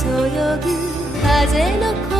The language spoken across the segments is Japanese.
そよぐ風の声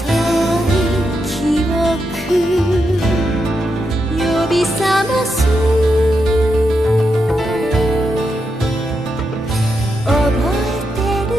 遠い記憶呼び覚ます覚えてる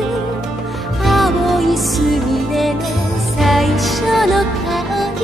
青いすみれの最初の香り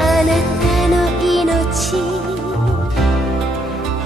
あなたの命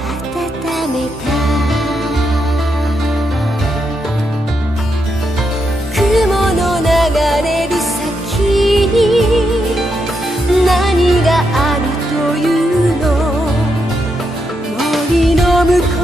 温めた Atomic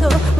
的。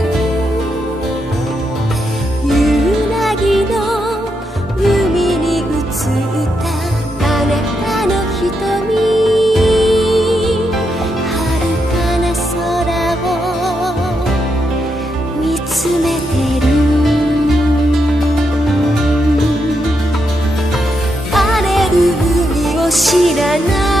知らない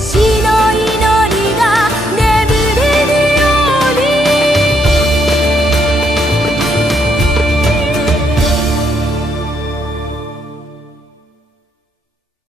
星。